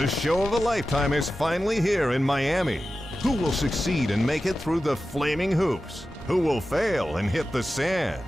The show of a lifetime is finally here in Miami. Who will succeed and make it through the flaming hoops? Who will fail and hit the sand?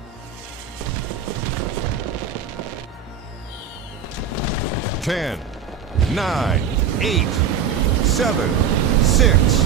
Ten, nine, eight, seven, six,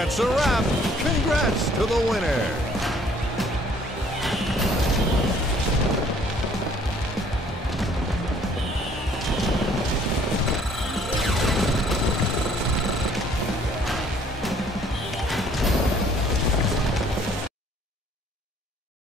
That's a wrap. Congrats to the winner.